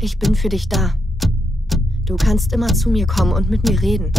Ich bin für dich da. Du kannst immer zu mir kommen und mit mir reden.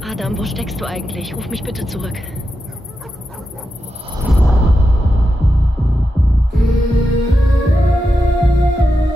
Adam, wo steckst du eigentlich? Ruf mich bitte zurück.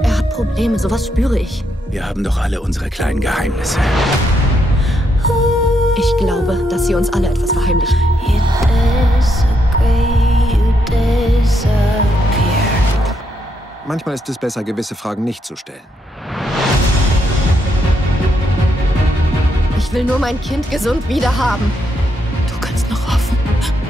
Er hat Probleme, sowas spüre ich. Wir haben doch alle unsere kleinen Geheimnisse. Ich glaube, dass sie uns alle etwas verheimlichen. Manchmal ist es besser, gewisse Fragen nicht zu stellen. Ich will nur mein Kind gesund wiederhaben. Du kannst noch hoffen.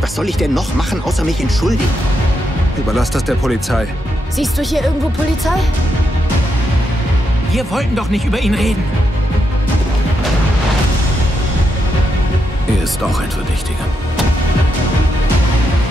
Was soll ich denn noch machen, außer mich entschuldigen? Überlass das der Polizei. Siehst du hier irgendwo Polizei? Wir wollten doch nicht über ihn reden. Er ist auch ein Verdächtiger.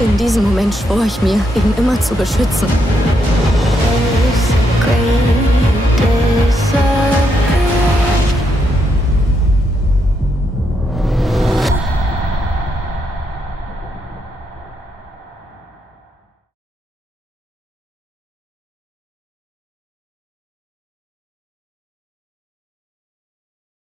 In diesem Moment schwor ich mir, ihn immer zu beschützen.